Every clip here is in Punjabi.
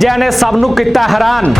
ਨਤੀਜਿਆਂ ਨੇ ਸਭ ਨੂੰ ਕੀਤਾ ਹੈਰਾਨ।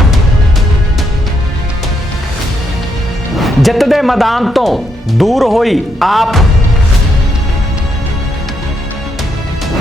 ਜਿੱਤ ਦੇ ਮੈਦਾਨ ਤੋਂ ਦੂਰ ਹੋਈ ਆਪ।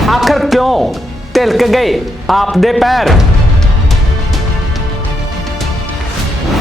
ਆਖਰ ਕਿਉਂ ਤਿਲਕ ਗਏ ਆਪ ਦੇ ਪੈਰ?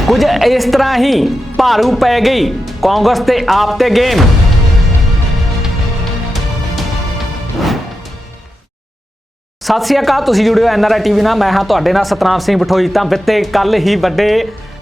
ਕੁਝ ਇਸ ਤਰ੍ਹਾਂ ਹੀ ਭਾਰੂ ਪੈ ਗਈ ਕਾਂਗਰਸ ਤੇ ਆਪ ਤੇ ਗੇਮ। ਸਤਿ ਸ਼੍ਰੀ ਅਕਾਲ, ਤੁਸੀਂ ਜੁੜੇ ਹੋ ਐਨਆਰਆਈ ਟੀਵੀ ਨਾਲ। ਮੈਂ ਹਾਂ ਤੁਹਾਡੇ ਨਾਲ ਸਤਨਾਮ ਸਿੰਘ ਬਠੋਈ। ਤਾਂ ਬਿੱਤੇ ਕੱਲ ਹੀ ਵੱਡੇ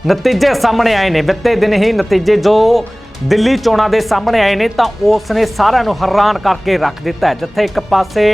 ਨਤੀਜੇ ਸਾਹਮਣੇ ਆਏ ਨੇ। ਬਿੱਤੇ ਦਿਨ ਹੀ ਨਤੀਜੇ ਜੋ ਦਿੱਲੀ ਚੋਣਾਂ ਦੇ ਸਾਹਮਣੇ ਆਏ ਨੇ, ਤਾਂ ਉਸ ਨੇ ਸਾਰਿਆਂ ਨੂੰ ਹੈਰਾਨ ਕਰਕੇ ਰੱਖ ਦਿੱਤਾ ਹੈ। ਜਿੱਥੇ ਇੱਕ ਪਾਸੇ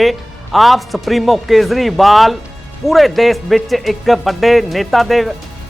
ਆਪ ਸੁਪਰੀਮੋ ਕੇਜਰੀਵਾਲ ਪੂਰੇ ਦੇਸ਼ ਵਿੱਚ ਇੱਕ ਵੱਡੇ ਨੇਤਾ ਦੇ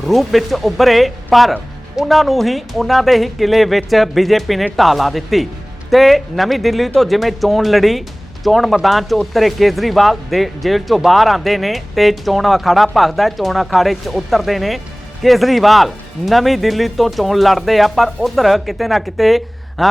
ਰੂਪ ਵਿੱਚ ਉੱਭਰੇ, ਪਰ ਉਹਨਾਂ ਨੂੰ ਹੀ, ਉਹਨਾਂ ਦੇ ਹੀ ਕਿਲੇ ਵਿੱਚ ਬੀਜੇਪੀ ਨੇ ਢਾਲਾ ਦਿੱਤੀ। ਤੇ ਨਵੀਂ ਦਿੱਲੀ ਤੋਂ ਜਿਵੇਂ ਚੋਣ ਲੜੀ ਚੋਣ ਮੈਦਾਨ 'ਚ ਉਤਰੇ ਕੇਜਰੀਵਾਲ ਦੇ ਜੇਲ੍ਹ 'ਚੋਂ ਬਾਹਰ ਆਉਂਦੇ ਨੇ ਤੇ ਚੋਣ ਅਖਾੜਾ ਭਖਦਾ ਚੋਣ ਅਖਾੜੇ 'ਚ ਉਤਰਦੇ ਨੇ। ਕੇਜਰੀਵਾਲ ਨਵੀਂ ਦਿੱਲੀ ਤੋਂ ਚੋਣ ਲੜਦੇ ਆ, ਪਰ ਉਧਰ ਕਿਤੇ ਨਾ ਕਿਤੇ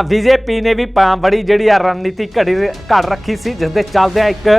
ਬੀਜੇਪੀ ਨੇ ਵੀ ਬੜੀ ਜਿਹੜੀ ਆ ਰਣਨੀਤੀ ਘੜੀ ਘੜ ਰੱਖੀ ਸੀ, ਜਿਸ ਦੇ ਚੱਲਦਿਆਂ ਇੱਕ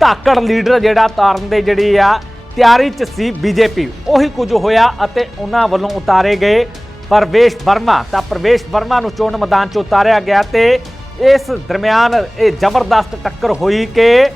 ਧਾਕੜ ਲੀਡਰ ਜਿਹੜਾ ਤਾਰਨ ਦੇ ਜਿਹੜੀ ਆ ਤਿਆਰੀ 'ਚ ਸੀ ਬੀਜੇਪੀ ਉਹੀ ਕੁਝ ਹੋਇਆ ਅਤੇ ਉਹਨਾਂ ਵੱਲੋਂ ਉਤਾਰੇ ਗਏ ਪ੍ਰਵੇਸ਼ ਵਰਮਾ। ਤਾਂ ਪ੍ਰਵੇਸ਼ ਵਰਮਾ ਨੂੰ ਚੋਣ ਮੈਦਾਨ 'ਚ ਉਤਾਰਿਆ ਗਿਆ ਤੇ ਇਸ ਦਰਮਿਆਨ ਇਹ ਜ਼ਬਰਦਸਤ ਟੱਕਰ ਹੋਈ ਕਿ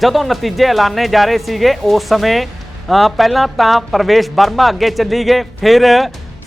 ਜਦੋਂ ਨਤੀਜੇ ਐਲਾਨੇ ਜਾ ਰਹੇ ਸੀਗੇ, ਉਸ ਸਮੇਂ ਪਹਿਲਾਂ ਤਾਂ ਪ੍ਰਵੇਸ਼ ਵਰਮਾ ਅੱਗੇ ਚੱਲੀ ਗਏ, ਫਿਰ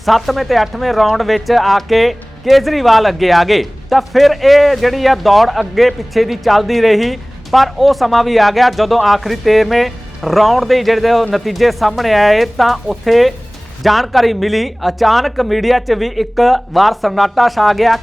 7ਵੇਂ ਤੇ 8ਵੇਂ ਰਾਉਂਡ ਵਿੱਚ ਆ ਕੇ ਕੇਜਰੀਵਾਲ ਅੱਗੇ ਆ ਗਏ। ਤਾਂ ਫਿਰ ਇਹ ਜਿਹੜੀ ਆ ਦੌੜ ਅੱਗੇ ਪਿੱਛੇ ਦੀ ਚੱਲਦੀ ਰਹੀ, ਪਰ ਉਹ ਸਮਾਂ ਵੀ ਆ ਗਿਆ ਜਦੋਂ ਆਖਰੀ 13ਵੇਂ ਰਾਉਂਡ ਦੇ ਜਿਹੜੇ ਉਹ ਨਤੀਜੇ ਸਾਹਮਣੇ ਆਏ, ਤਾਂ ਉੱਥੇ ਜਾਣਕਾਰੀ ਮਿਲੀ। ਅਚਾਨਕ ਮੀਡੀਆ 'ਚ ਵੀ ਇੱਕ ਵਾਰ ਸਨਾਟਾ ਛਾ ਗਿਆ।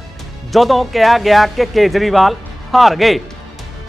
ਜਦੋਂ ਕਿਹਾ ਗਿਆ ਕਿ ਕੇਜਰੀਵਾਲ ਹਾਰ ਗਏ।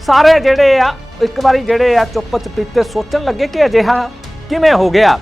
ਸਾਰੇ ਜਿਹੜੇ ਆ, ਇੱਕ ਵਾਰੀ ਜਿਹੜੇ ਆ ਚੁੱਪ ਚਪੀਤੇ ਸੋਚਣ ਲੱਗੇ ਕਿ ਅਜਿਹਾ ਕਿਵੇਂ ਹੋ ਗਿਆ?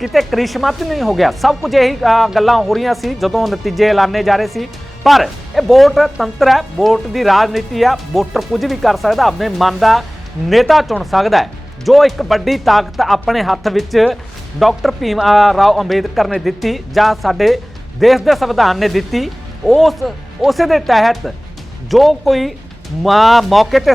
ਕਿਤੇ ਕ੍ਰਿਸ਼ਮਾ ਤਾਂ ਨਹੀਂ ਹੋ ਗਿਆ। ਸਭ ਕੁਝ ਇਹੀ ਗੱਲਾਂ ਹੋ ਰਹੀਆਂ ਸੀ ਜਦੋਂ ਨਤੀਜੇ ਐਲਾਨੇ ਜਾ ਰਹੇ ਸੀ। ਪਰ ਇਹ ਵੋਟ ਤੰਤਰ ਹੈ, ਵੋਟ ਦੀ ਰਾਜਨੀਤੀ ਆ, ਵੋਟਰ ਕੁਝ ਵੀ ਕਰ ਸਕਦਾ, ਆਪਣੇ ਮਨ ਦਾ ਨੇਤਾ ਚੁਣ ਸਕਦਾ ਹੈ। ਜੋ ਇੱਕ ਵੱਡੀ ਤਾਕਤ ਆਪਣੇ ਹੱਥ ਵਿੱਚ ਡਾਕਟਰ ਭੀਮ ਰਾਓ ਅੰਬੇਦਕਰ ਨੇ ਦਿੱਤੀ ਜਾਂ ਸਾਡੇ ਦੇਸ਼ ਦੇ ਸੰਵਿਧਾਨ ਨੇ ਦਿੱਤੀ, ਉਸ ਉਸੇ ਦੇ ਤਹਿਤ ਜੋ ਕੋਈ ਮਾ- ਮੌਕੇ ਤੇ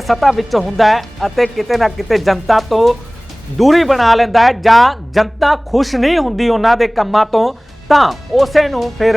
ਸੱਤਾ ਵਿੱਚ ਹੁੰਦਾ ਹੈ ਅਤੇ ਕਿਤੇ ਨਾ ਕਿਤੇ ਜਨਤਾ ਤੋਂ ਦੂਰੀ ਬਣਾ ਲੈਂਦਾ ਹੈ ਜਾਂ ਜਨਤਾ ਖੁਸ਼ ਨਹੀਂ ਹੁੰਦੀ ਉਹਨਾਂ ਦੇ ਕੰਮਾਂ ਤੋਂ, ਤਾਂ ਉਸੇ ਨੂੰ ਫਿਰ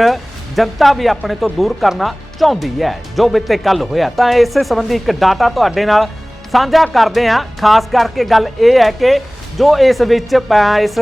ਜਨਤਾ ਵੀ ਆਪਣੇ ਤੋਂ ਦੂਰ ਕਰਨਾ ਚਾਹੁੰਦੀ ਹੈ। ਜੋ ਬਿੱਤੇ ਕੱਲ ਹੋਇਆ, ਤਾਂ ਇਸੇ ਸੰਬੰਧੀ ਇੱਕ ਡਾਟਾ ਤੁਹਾਡੇ ਨਾਲ ਸਾਂਝਾ ਕਰਦੇ ਹਾਂ। ਖਾਸ ਕਰਕੇ ਗੱਲ ਇਹ ਹੈ ਕਿ ਜੋ ਇਸ ਵਿੱਚ ਪ- ਇਸ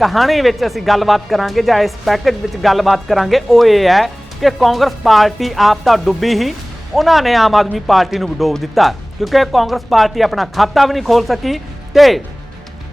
ਕਹਾਣੀ ਵਿੱਚ ਅਸੀਂ ਗੱਲਬਾਤ ਕਰਾਂਗੇ ਜਾਂ ਇਸ ਪੈਕੇਜ ਵਿੱਚ ਗੱਲਬਾਤ ਕਰਾਂਗੇ, ਉਹ ਇਹ ਹੈ ਕਿ ਕਾਂਗਰਸ ਪਾਰਟੀ ਆਪ ਤਾਂ ਡੁੱਬੀ ਹੀ, ਉਹਨਾਂ ਨੇ ਆਮ ਆਦਮੀ ਪਾਰਟੀ ਨੂੰ ਡੋਬ ਦਿੱਤਾ। ਕਿਉਂਕਿ ਕਾਂਗਰਸ ਪਾਰਟੀ ਆਪਣਾ ਖਾਤਾ ਵੀ ਨਹੀਂ ਖੋਲ ਸਕੀ ਤੇ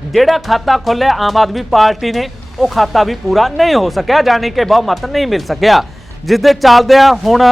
ਜਿਹੜਾ ਖਾਤਾ ਖੋਲ੍ਹਿਆ ਆਮ ਆਦਮੀ ਪਾਰਟੀ ਨੇ, ਉਹ ਖਾਤਾ ਵੀ ਪੂਰਾ ਨਹੀਂ ਹੋ ਸਕਿਆ ਜਾਨੀ ਕਿ ਬਹੁਮਤ ਨਹੀਂ ਮਿਲ ਸਕਿਆ। ਜਿਸ ਦੇ ਚੱਲਦਿਆਂ ਹੁਣ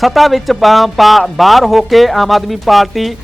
ਸੱਤਾ ਵਿੱਚ ਬਾਹਰ ਹੋ ਕੇ ਆਮ ਆਦਮੀ ਪਾਰਟੀ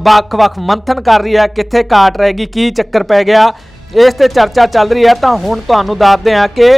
ਵੱਖ-ਵੱਖ ਮੰਥਨ ਕਰ ਰਹੀ ਹੈ, ਕਿੱਥੇ ਕਾਟ ਰਹੇਗੀ, ਕੀ ਚੱਕਰ ਪੈ ਗਿਆ, ਇਸ ਤੇ ਚਰਚਾ ਚੱਲ ਰਹੀ ਹੈ। ਤਾਂ ਹੁਣ ਤੁਹਾਨੂੰ ਦੱਸਦੇ ਹਾਂ ਕਿ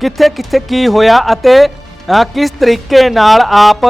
ਕਿੱਥੇ ਕਿੱਥੇ ਕੀ ਹੋਇਆ ਅਤੇ ਕਿਸ ਤਰੀਕੇ ਨਾਲ ਆਪ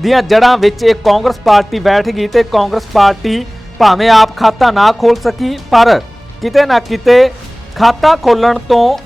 ਦੀਆਂ ਜੜ੍ਹਾਂ ਵਿੱਚ ਇਹ ਕਾਂਗਰਸ ਪਾਰਟੀ ਬੈਠ ਗਈ ਤੇ ਕਾਂਗਰਸ ਪਾਰਟੀ ਭਾਵੇਂ ਆਪ ਖਾਤਾ ਨਾ ਖੋਲ ਸਕੀ, ਪਰ ਕਿਤੇ ਨਾ ਕਿਤੇ ਖਾਤਾ ਖੋਲਣ ਤੋਂ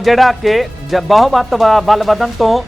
ਜਿਹੜਾ ਕਿ ਜ- ਬਹੁਮਤ ਵ- ਵੱਲ ਵਧਣ ਤੋਂ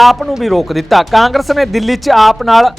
ਆਪ ਨੂੰ ਵੀ ਰੋਕ ਦਿੱਤਾ। ਕਾਂਗਰਸ ਨੇ ਦਿੱਲੀ 'ਚ ਆਪ ਨਾਲ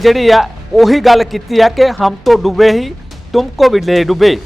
ਜਿਹੜੀ ਆ, ਉਹੀ ਗੱਲ ਕੀਤੀ ਹੈ ਕਿ ਹਮ ਤੋਂ ਡੁੱਬੇ ਹੀ ਤੁਮਕੋ ਵੀ ਲੈ ਡੁੱਬੇ।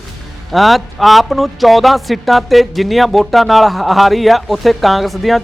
ਆਪ ਨੂੰ 14 ਸੀਟਾਂ ਤੇ ਜਿੰਨੀਆਂ ਵੋਟਾਂ ਨਾਲ ਹ- ਹਾਰੀ ਆ, ਉੱਥੇ ਕਾਂਗਰਸ ਦੀਆਂ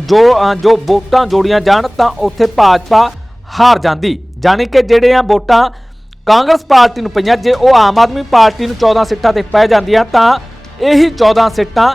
ਜੋ ਜੋ ਵੋਟਾਂ ਜੋੜੀਆਂ ਜਾਣ ਤਾਂ ਉੱਥੇ ਭਾਜਪਾ ਹਾਰ ਜਾਂਦੀ। ਜਾਣੀ ਕਿ ਜਿਹੜੇ ਆ ਵੋਟਾਂ ਕਾਂਗਰਸ ਪਾਰਟੀ ਨੂੰ ਪਈਆਂ, ਜੇ ਉਹ ਆਮ ਆਦਮੀ ਪਾਰਟੀ ਨੂੰ 14 ਸੀਟਾਂ ਤੇ ਪੈ ਜਾਂਦੀਆਂ ਤਾਂ ਇਹੀ 14 ਸੀਟਾਂ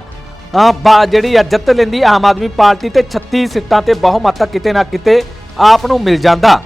ਬਾ- ਜਿਹੜੀ ਆ ਜਿੱਤ ਲੈਂਦੀ ਆਮ ਆਦਮੀ ਪਾਰਟੀ ਤੇ 36 ਸੀਟਾਂ ਤੇ ਬਹੁਮਤ ਕਿਤੇ ਨਾ ਕਿਤੇ ਆਪ ਨੂੰ ਮਿਲ ਜਾਂਦਾ।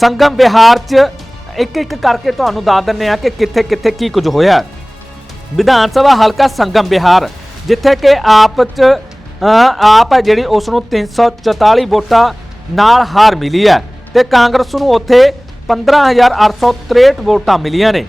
ਸੰਗਮ ਬਿਹਾਰ 'ਚ ਇੱਕ ਇੱਕ ਕਰਕੇ ਤੁਹਾਨੂੰ ਦੱਸ ਦਿੰਨੇ ਆ ਕਿ ਕਿੱਥੇ ਕਿੱਥੇ ਕੀ ਕੁਝ ਹੋਇਆ। ਵਿਧਾਨ ਸਭਾ ਹਲਕਾ ਸੰਗਮ ਬਿਹਾਰ ਜਿੱਥੇ ਕਿ ਆਪ 'ਚ ਆਪ ਹੈ ਜਿਹੜੀ ਉਸ ਨੂੰ 344 ਵੋਟਾਂ ਨਾਲ ਹਾਰ ਮਿਲੀ ਹੈ ਤੇ ਕਾਂਗਰਸ ਨੂੰ ਉੱਥੇ 15863 ਵੋਟਾਂ ਮਿਲੀਆਂ ਨੇ।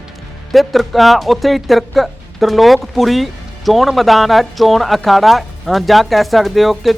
ਤੇ ਤ੍ਰਿਕ- ਉੱਥੇ ਹੀ ਤਿਰਕ ਤ੍ਰਿਲੋਕਪੁਰੀ ਚੋਣ ਮੈਦਾਨ ਹੈ ਚੋਣ ਅਖਾੜਾ ਜਾਂ ਕਹਿ ਸਕਦੇ ਹੋ ਕਿ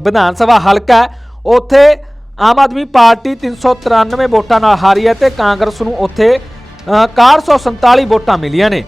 ਵਿਧਾਨ ਸਭਾ ਹਲਕਾ ਹੈ। ਉੱਥੇ ਆਮ ਆਦਮੀ ਪਾਰਟੀ 393 ਵੋਟਾਂ ਨਾਲ ਹਾਰੀ ਹੈ ਤੇ ਕਾਂਗਰਸ ਨੂੰ ਉੱਥੇ ਅ, 447 ਵੋਟਾਂ ਮਿਲੀਆਂ ਨੇ।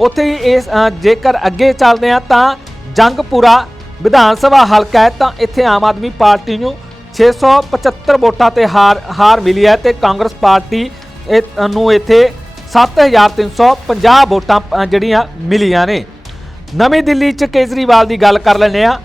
ਉੱਥੇ ਹੀ ਇਸ ਜੇਕਰ ਅੱਗੇ ਚੱਲਦੇ ਆ ਤਾਂ ਜੰਗਪੁਰਾ ਵਿਧਾਨ ਸਭਾ ਹਲਕਾ ਹੈ ਤਾਂ ਇੱਥੇ ਆਮ ਆਦਮੀ ਪਾਰਟੀ ਨੂੰ 675 ਵੋਟਾਂ ਤੇ ਹਾਰ ਹਾਰ ਮਿਲੀ ਹੈ ਤੇ ਕਾਂਗਰਸ ਪਾਰਟੀ ਨੂੰ ਇੱਥੇ 7350 ਵੋਟਾਂ ਜਿਹੜੀਆਂ ਮਿਲੀਆਂ ਨੇ। ਨਵੀਂ ਦਿੱਲੀ 'ਚ ਕੇਜਰੀਵਾਲ ਦੀ ਗੱਲ ਕਰ ਲੈਂਦੇ ਆ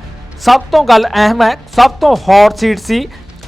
ਸਭ ਤੋਂ ਗੱਲ ਅਹਿਮ ਹੈ ਸਭ ਤੋਂ ਹੌਟ ਸੀਟ ਸੀ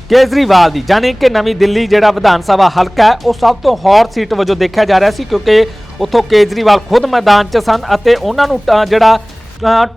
ਕੇਜਰੀਵਾਲ ਦੀ। ਜਾਨੀ ਕਿ ਨਵੀਂ ਦਿੱਲੀ ਜਿਹੜਾ ਵਿਧਾਨ ਸਭਾ ਹਲਕਾ ਹੈ ਉਹ ਸਭ ਤੋਂ ਹੌਟ ਸੀਟ ਵਜੋਂ ਦੇਖਿਆ ਜਾ ਰਿਹਾ ਸੀ ਕਿਉਂਕਿ ਉੱਥੋਂ ਕੇਜਰੀਵਾਲ ਖੁਦ ਮੈਦਾਨ 'ਚ ਸਨ ਅਤੇ ਉਹਨਾਂ ਨੂੰ ਅ, ਜਿਹੜਾ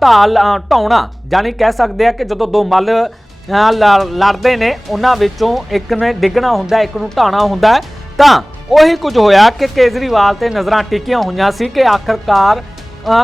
ਢਾਲ ਢਾਉਣਾ ਜਾਨੀ ਕਹਿ ਸਕਦੇ ਆ ਕਿ ਜਦੋਂ ਦੋ ਮੱਲ ਅ, ਲੜਦੇ ਨੇ ਉਹਨਾਂ ਵਿੱਚੋਂ ਇੱਕ ਨੇ ਡਿੱਗਣਾ ਹੁੰਦਾ ਇੱਕ ਨੂੰ ਢਾਣਾ ਹੁੰਦਾ ਤਾਂ ਉਹੀ ਕੁਝ ਹੋਇਆ ਕਿ ਕੇਜਰੀਵਾਲ ਤੇ ਨਜ਼ਰਾਂ ਟਿਕੀਆਂ ਹੋਈਆਂ ਸੀ ਕਿ ਆਖਰਕਾਰ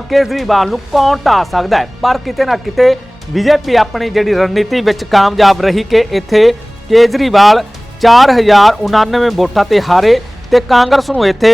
ਕੇਜਰੀਵਾਲ ਨੂੰ ਕੌਣ ਢਾ ਸਕਦਾ ਹੈ। ਪਰ ਕਿਤੇ ਨਾ ਕਿਤੇ ਬੀਜੇਪੀ ਆਪਣੀ ਜਿਹੜੀ ਰਣਨੀਤੀ ਵਿੱਚ ਕਾਮਯਾਬ ਰਹੀ ਕਿ ਇੱਥੇ ਕੇਜਰੀਵਾਲ 4099 ਵੋਟਾਂ ਤੇ ਹਾਰੇ ਤੇ ਕਾਂਗਰਸ ਨੂੰ ਇੱਥੇ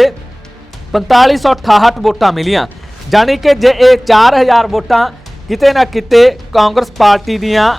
4568 ਵੋਟਾਂ ਮਿਲੀਆਂ। ਜਾਣੀ ਕਿ ਜੇ ਇਹ 4000 ਵੋਟਾਂ ਕਿਤੇ ਨਾ ਕਿਤੇ ਕਾਂਗਰਸ ਪਾਰਟੀ ਦੀਆਂ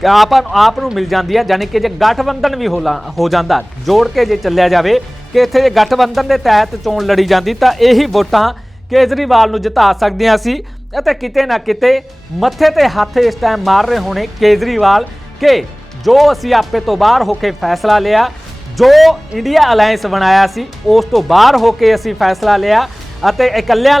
ਆਪਾਂ ਆਪ ਨੂੰ ਮਿਲ ਜਾਂਦੀ ਹੈ ਜਾਣੀ ਕਿ ਜੇ ਗਠਬੰਧਨ ਵੀ ਹੋਲਾ ਹੋ ਜਾਂਦਾ, ਜੋੜ ਕੇ ਜੇ ਚੱਲਿਆ ਜਾਵੇ ਕਿ ਇੱਥੇ ਜੇ ਗਠਬੰਧਨ ਦੇ ਤਹਿਤ ਚੋਣ ਲੜੀ ਜਾਂਦੀ, ਤਾਂ ਇਹੀ ਵੋਟਾਂ ਕੇਜਰੀਵਾਲ ਨੂੰ ਜਿਤਾ ਸਕਦੀਆਂ ਸੀ। ਅਤੇ ਕਿਤੇ ਨਾ ਕਿਤੇ ਮੱਥੇ ਤੇ ਹੱਥ ਇਸ ਟਾਈਮ ਮਾਰ ਰਹੇ ਹੋਣੇ ਕੇਜਰੀਵਾਲ ਕਿ ਜੋ ਅਸੀਂ ਆਪੇ ਤੋਂ ਬਾਹਰ ਹੋ ਕੇ ਫੈਸਲਾ ਲਿਆ, ਜੋ ਇੰਡੀਆ ਅਲਾਈਅੰਸ ਬਣਾਇਆ ਸੀ, ਉਸ ਤੋਂ ਬਾਹਰ ਹੋ ਕੇ ਅਸੀਂ ਫੈਸਲਾ ਲਿਆ। ਅਤੇ ਇਕੱਲਿਆਂ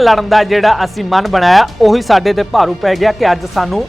ਲੜਨ ਦਾ ਜਿਹੜਾ ਅਸੀਂ ਮਨ ਬਣਾਇਆ, ਉਹੀ ਸਾਡੇ ਤੇ ਭਾਰੂ ਪੈ ਗਿਆ ਕਿ ਅੱਜ ਸਾਨੂੰ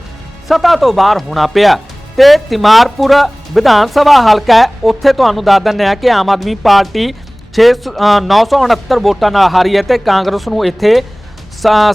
ਸਤਾ ਤੋਂ ਬਾਹਰ ਹੋਣਾ ਪਿਆ। ਤੇ ਤਿਮਾਰਪੁਰ ਵਿਧਾਨ ਸਭਾ ਹਲਕਾ ਹੈ, ਉੱਥੇ ਤੁਹਾਨੂੰ ਦੱਸ ਦਿੰਦੇ ਆ ਕਿ ਆਮ ਆਦਮੀ ਪਾਰਟੀ 6 969 ਵੋਟਾਂ ਨਾਲ ਹਾਰੀ ਹੈ ਤੇ ਕਾਂਗਰਸ ਨੂੰ ਇੱਥੇ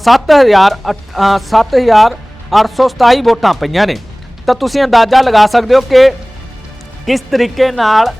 7000 7827 ਵੋਟਾਂ ਪਈਆਂ ਨੇ। ਤਾਂ ਤੁਸੀਂ ਅੰਦਾਜ਼ਾ ਲਗਾ ਸਕਦੇ ਹੋ ਕਿ ਕਿਸ ਤਰੀਕੇ ਨਾਲ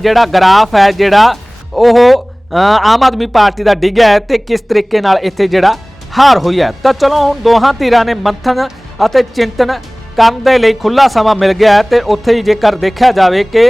ਜਿਹੜਾ ਗ੍ਰਾਫ ਹੈ, ਜਿਹੜਾ ਉਹ ਆਮ ਆਦਮੀ ਪਾਰਟੀ ਦਾ ਡਿੱਗਿਆ ਹੈ ਤੇ ਕਿਸ ਤਰੀਕੇ ਨਾਲ ਇੱਥੇ ਜਿਹੜਾ ਹਾਰ ਹੋਈ ਹੈ? ਤਾਂ ਚਲੋ ਹੁਣ ਦੋਹਾਂ ਧਿਰਾਂ ਨੇ ਮੰਥਨ ਅਤੇ ਚਿੰਤਨ ਕਰਨ ਦੇ ਲਈ ਖੁੱਲਾ ਸਮਾਂ ਮਿਲ ਗਿਆ ਹੈ ਤੇ ਉੱਥੇ ਹੀ ਜੇਕਰ ਦੇਖਿਆ ਜਾਵੇ ਕਿ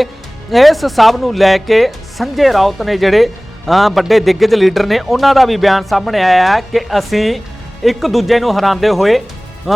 ਇਸ ਸਭ ਨੂੰ ਲੈ ਕੇ ਸੰਜੇ ਰਾਉਤ ਨੇ ਜਿਹੜੇ ਵੱਡੇ ਦਿੱਗਜ ਲੀਡਰ ਨੇ, ਉਹਨਾਂ ਦਾ ਵੀ ਬਿਆਨ ਸਾਹਮਣੇ ਆਇਆ ਹੈ ਕਿ ਅਸੀਂ ਇੱਕ ਦੂਜੇ ਨੂੰ ਹਰਾਉਂਦੇ ਹੋਏ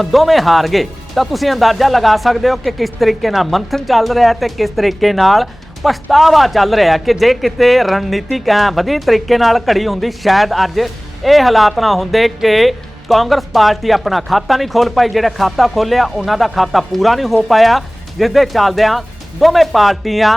ਦੋਵੇਂ ਹਾਰ ਗਏ। ਤਾਂ ਤੁਸੀਂ ਅੰਦਾਜ਼ਾ ਲਗਾ ਸਕਦੇ ਹੋ ਕਿ ਕਿਸ ਤਰੀਕੇ ਨਾਲ ਮੰਥਨ ਚੱਲ ਰਿਹਾ ਹੈ ਤੇ ਕਿਸ ਤਰੀਕੇ ਨਾਲ ਪਛਤਾਵਾ ਚੱਲ ਰਿਹਾ ਕਿ ਜੇ ਕਿਤੇ ਰਣਨੀਤੀ ਕਾ ਵਧੀਆ ਤਰੀਕੇ ਨਾਲ ਘੜੀ ਹੁੰਦੀ, ਸ਼ਾਇਦ ਅੱਜ ਇਹ ਹਾਲਾਤ ਨਾ ਹੁੰਦੇ ਕਿ ਕਾਂਗਰਸ ਪਾਰਟੀ ਆਪਣਾ ਖਾਤਾ ਨਹੀਂ ਖੋਲ ਪਾਈ। ਜਿਹੜਾ ਖਾਤਾ ਖੋਲਿਆ ਉਹਨਾਂ ਦਾ ਖਾਤਾ ਪੂਰਾ ਨਹੀਂ ਹੋ ਪਾਇਆ। ਜਿਸ ਦੇ ਚੱਲਦਿਆਂ ਦੋਵੇਂ ਪਾਰਟੀਆਂ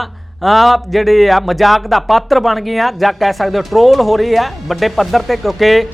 ਜਿਹੜੇ ਆ, ਮਜ਼ਾਕ ਦਾ ਪਾਤਰ ਬਣ ਗਈਆਂ ਜਾਂ ਕਹਿ ਸਕਦੇ ਹੋ ਟ੍ਰੋਲ ਹੋ ਰਹੀ ਹੈ। ਵੱਡੇ ਪੱਧਰ ਤੇ ਕਿਉਂਕਿ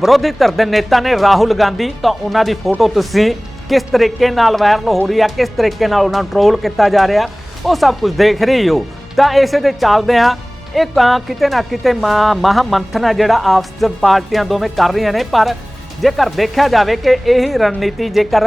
ਵਿਰੋਧੀ ਧਿਰ ਦੇ ਨੇਤਾ ਨੇ ਰਾਹੁਲ ਗਾਂਧੀ, ਤਾਂ ਉਹਨਾਂ ਦੀ ਫੋਟੋ ਤੁਸੀਂ ਕਿਸ ਤਰੀਕੇ ਨਾਲ ਵਾਇਰਲ ਹੋ ਰਹੀ ਹੈ, ਕਿਸ ਤਰੀਕੇ ਨਾਲ ਉਹਨਾਂ ਨੂੰ ਟ੍ਰੋਲ ਕੀਤਾ ਜਾ ਰਿਹਾ। ਉਹ ਸਭ ਕੁਝ ਦੇਖ ਰਹੀ ਹੋ। ਤਾਂ ਇਸੇ ਦੇ ਚੱਲਦੇ ਆ ਇਹ ਕਾਂ ਕਿਤੇ ਨਾ ਕਿਤੇ ਮਹਾ ਮੰਥਨ ਹੈ ਜਿਹੜਾ ਆਪਸ ਵਿੱਚ ਪਾਰਟੀਆਂ ਦੋਵੇਂ ਕਰ ਰਹੀਆਂ ਨੇ। ਪਰ ਜੇਕਰ ਦੇਖਿਆ ਜਾਵੇ ਕਿ ਇਹੀ ਰਣਨੀਤੀ ਜੇਕਰ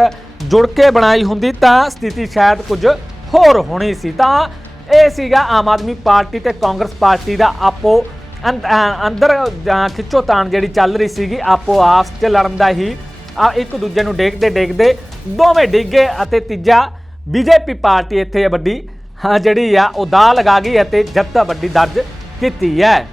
ਜੁੜ ਕੇ ਬਣਾਈ ਹੁੰਦੀ ਤਾਂ ਸਥਿਤੀ ਸ਼ਾਇਦ ਕੁਝ ਹੋਰ ਹੋਣੀ ਸੀ। ਤਾਂ ਇਹ ਸੀਗਾ ਆਮ ਆਦਮੀ ਪਾਰਟੀ ਤੇ ਕਾਂਗਰਸ ਪਾਰਟੀ ਦਾ ਆਪੋ ਅੰਦ- ਅੰਦਰ ਜਾਂ ਖਿੱਚੋਤਾਣ ਜਿਹੜੀ ਚੱਲ ਰਹੀ ਸੀਗੀ। ਆਪੋ ਆਪਸ ਚ ਲੜਨ ਦਾ ਹੀ ਆ ਇੱਕ ਦੂਜੇ ਨੂੰ ਡੇਕਦੇ ਡੇਕਦੇ ਦੋਵੇਂ ਡਿੱਗੇ ਅਤੇ ਤੀਜਾ ਬੀਜੇਪੀ ਪਾਰਟੀ ਇੱਥੇ ਵੱਡੀ ਹਾਂ ਜਿਹੜੀ ਆ ਉਹ ਦਾ ਲਗਾ ਗਈ ਅਤੇ ਜਿੱਤ ਵੱਡੀ ਦਰਜ ਕੀਤੀ ਹੈ।